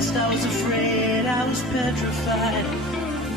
I was afraid, I was petrified.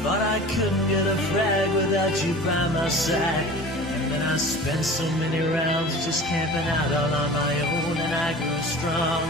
But I couldn't get a frag without you by my side. And then I spent so many rounds just camping out all on my own, and I grew strong.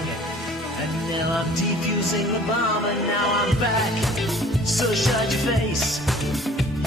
And now I'm defusing the bomb, and now I'm back. So shut your face.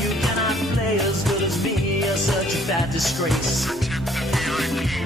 You cannot play as good as me, you're such a fat disgrace.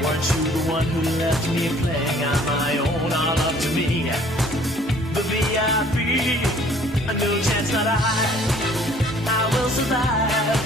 Weren't you the one who left me playing on my own, all up to me? A new chance that I, I will survive.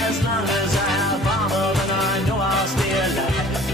As long as I have armor, then I know I'll stay alive.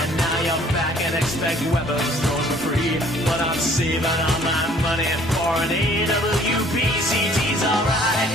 And now you're back and expect weapons, those are free. But I'm saving all my money for an AWP. CT's alright.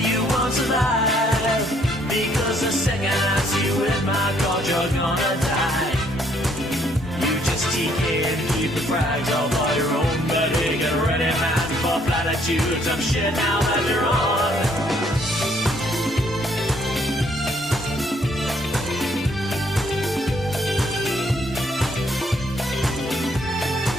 You won't survive. Because the second I see you in my car, you're gonna platitudes of shit now that you're on.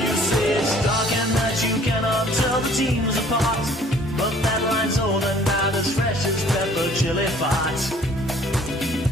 You say it's dark and that you cannot tell the teams apart. But that line's old and not as fresh as pepper chili fart.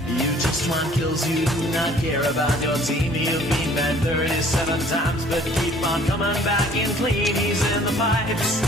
You just want kills, you do not care about your team. You've been banned 37 times, but keep on coming back in clean. He's in the pipes,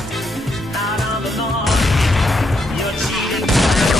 out on the north. You're cheating.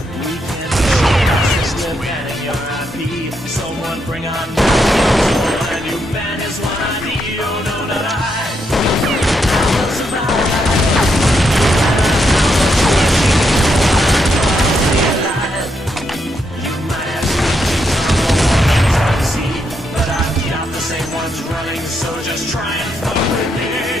Ones running, so just try and fuck with me.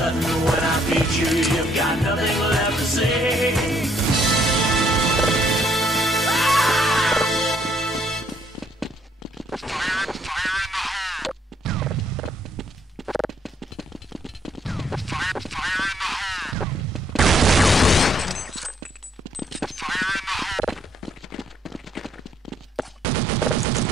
sudden when I beat you, you've got nothing left to say.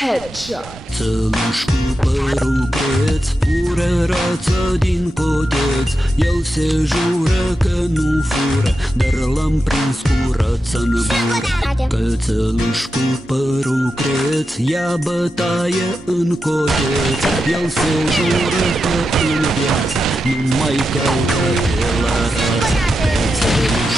Headshot. Țăluș cu părul preț Fură rață din coteț El se jură că nu fură Dar l-am prins cu rață în gură. Cățăluș cu părul creț Ia bătaie în coteț El se jură că în viață Nu mai caută de la rață. Cățăluș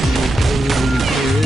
cu părul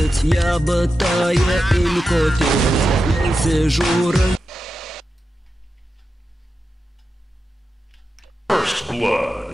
preț Ia bătaie în coteț El se jură blood.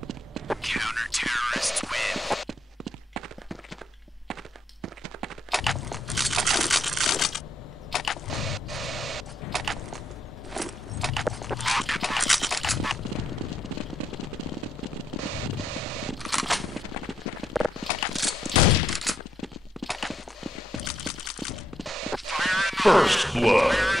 First blood.